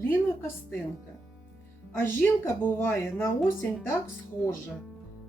Ліна Костенка. А жінка буває на осінь так схожа,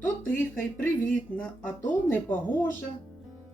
то тиха й привітна, а то непогожа,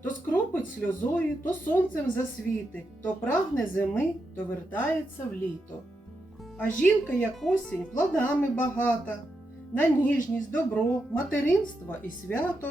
то скропить сльозою, то сонцем засвітить, то прагне зими, то вертається в літо. А жінка, як осінь, плодами багата, на ніжність, добро, материнство і свято.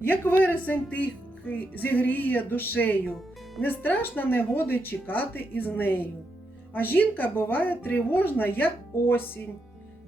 Як вересень тихий зігріє душею, не страшно негоди чекати із нею. А жінка буває тривожна, як осінь,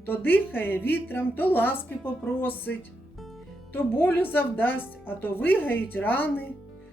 то дихає вітром, то ласки попросить, то болю завдасть, а то вигають рани,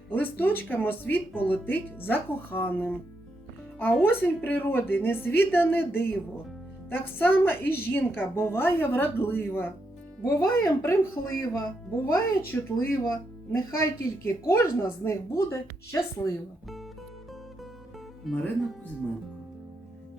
листочком освіт полетить за коханим. А осінь природи незвідане диво, так само і жінка буває вродлива, буває примхлива, буває чутлива, нехай тільки кожна з них буде щаслива. Марина Кузьменко.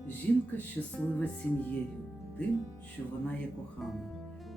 Жінка щаслива сім'єю, тим, що вона є кохана,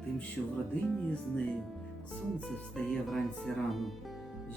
тим, що в родині із нею сонце встає вранці рано.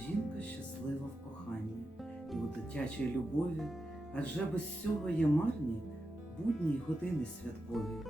Жінка щаслива в коханні і у дитячій любові, адже без цього є марні будні й години святкові.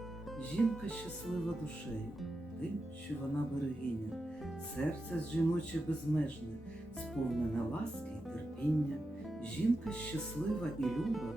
Жінка щаслива душею, тим, що вона берегиня, серце ж жіноче безмежне, сповнене ласки й терпіння. Жінка щаслива і люба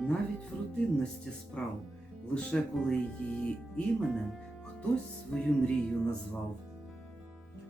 навіть в рутинності справ, лише коли її іменем хтось свою мрію назвав.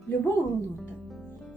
Любов Голота,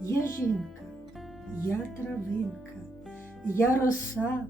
я жінка, я травинка, я роса,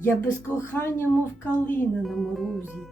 я без кохання, мов калина на морозі,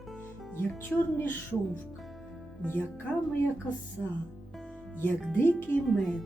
як чорний шовк, м'яка моя коса, як дикий мед,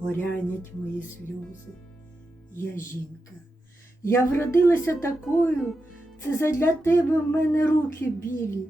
горянять мої сльози. Я жінка, я вродилася такою, це задля тебе в мене руки білі,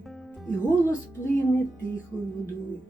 і голос плине тихою водою,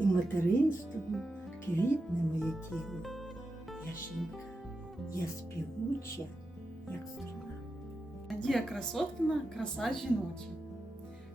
і материнством квітне моє тіло. Я жінка, я співуча, як струна. Надія Красоткіна краса жіноча.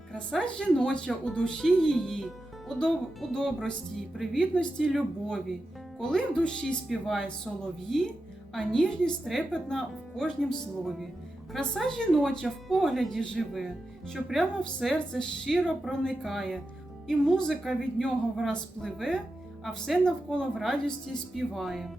Краса жіноча у душі її, у, доб... у добрості, привітності любові, коли в душі співають солов'ї, а ніжність трепетна в кожнім слові. Краса жіноча в погляді живе, що прямо в серце щиро проникає, і музика від нього враз пливе, а все навколо в радості співає.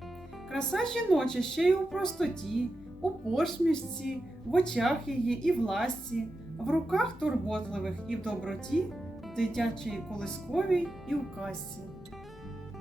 Краса жіноча ще й у простоті, у посмішці, в очах її і в ласці, в руках турботливих і в доброті, в дитячій колисковій і в казці.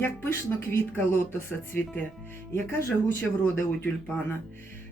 Як пишно квітка лотоса цвіте, яка жагуча врода у тюльпана,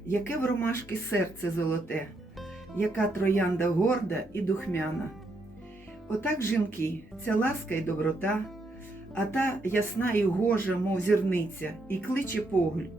яке в ромашки серце золоте, яка троянда горда і духмяна. Отак жінки, ця ласка й доброта, а та ясна і гожа, мов зірниця, і кличе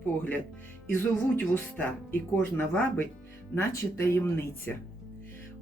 погляд, і зовуть вуста, і кожна вабить, наче таємниця.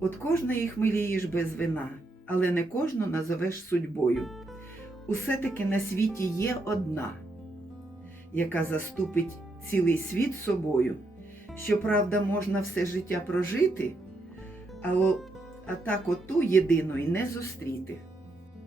От кожна їх милієш без вина, але не кожну назовеш судьбою усе-таки на світі є одна, яка заступить цілий світ собою. Щоправда, можна все життя прожити, а, а так оту єдину й не зустріти.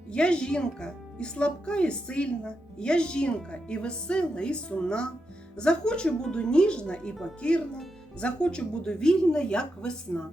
Я жінка і слабка, і сильна, я жінка і весела, і сумна. Захочу буду ніжна і покірна, захочу буду вільна, як весна.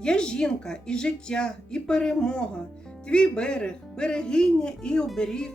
Я жінка і життя, і перемога, твій берег, берегиня і оберіг.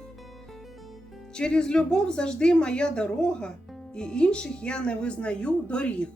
Через любов завжди моя дорога, і інших я не визнаю доріг.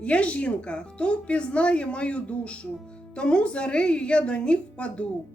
Я жінка, хто впізнає мою душу, тому зарею я до них впаду.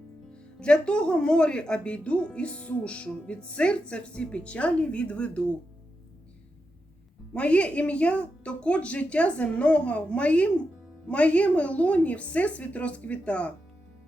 Для того морі обійду і сушу, від серця всі печалі відведу. Моє ім'я то код життя земного, в моїм, моєму лоні всесвіт розквіта.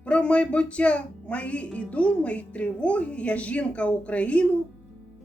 Про майбуття мої і думи, і тривоги, я жінка Україну,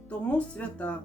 тому свята.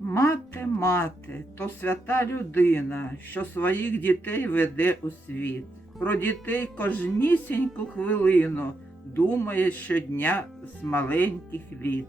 Мати, мати, то свята людина, що своїх дітей веде у світ. Про дітей кожнісіньку хвилину думає щодня з маленьких літ.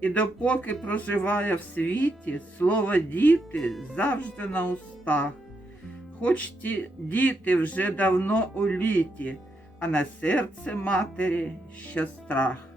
І допоки проживає в світі, слово діти завжди на устах. Хоч ті діти вже давно у літі, а на серце матері ще страх,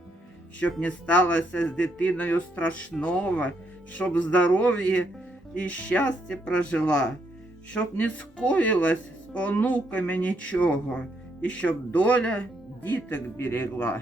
щоб не сталося з дитиною страшного, щоб здоров'я і щастя прожила, щоб не скоїлась онуками нічого, і щоб доля діток берегла.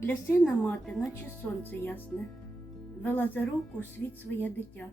Для сина мати, наче сонце ясне, вела за руку світ своє дитя,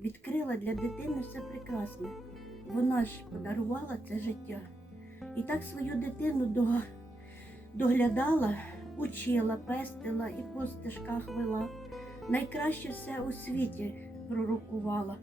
відкрила для дитини все прекрасне. Вона ж подарувала це життя. І так свою дитину доглядала, учила, пестила і по стежках вела. Найкраще все у світі пророкувала.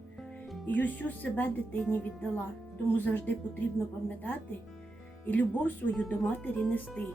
І усю себе дитині віддала. Тому завжди потрібно пам'ятати і любов свою до матері нести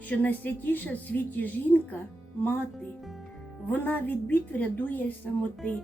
що найсвятіша в світі жінка мати. Вона від бід врядує самоти,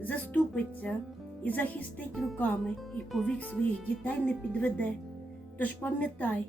заступиться і захистить руками, і повік своїх дітей не підведе. Тож пам'ятай,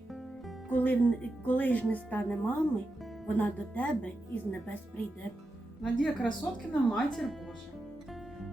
коли, коли ж не стане мами, вона до тебе із небес прийде. Надія Красоткіна, Матір Божа.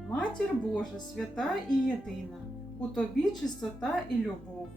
Матір Божа, свята і єдина, у тобі чистота і любов.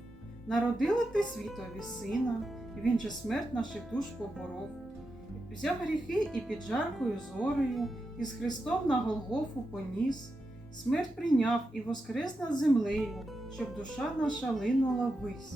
Народила ти світові сина, він же смерть наших душ поборов. Взяв гріхи і під жаркою зорею, і з Христом на Голгофу поніс. Смерть прийняв і воскрес над землею, щоб душа наша линула ввись.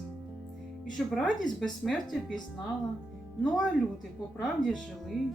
І щоб радість безсмертя пізнала, ну а люди по правді жили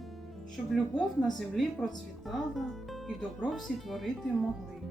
щоб любов на землі процвітала і добро всі творити могли.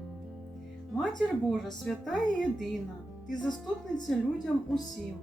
Матір Божа, свята і єдина, ти заступниця людям усім.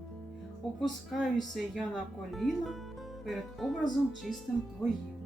Опускаюся я на коліна перед образом чистим твоїм.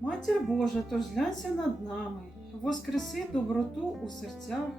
Матір Божа, тож глянься над нами, воскреси доброту у серцях,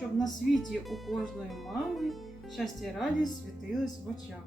щоб на світі у кожної мами щастя й радість світились в очах.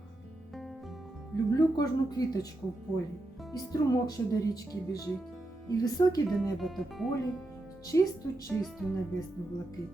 Люблю кожну квіточку в полі, і струмок, що до річки біжить, і високі до неба тополі, чисту, чисту небесну блакить,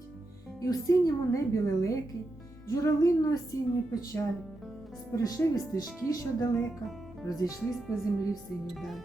і у синьому небі лелеки, журавлинну осінню печаль, споришиві стежки, що далека, розійшлись по землі в синю даль.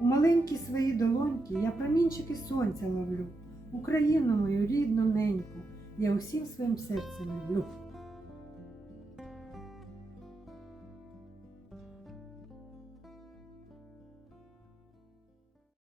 У маленькі свої долоньки я промінчики сонця ловлю, Україну мою рідну неньку, я усім своїм серцем люблю.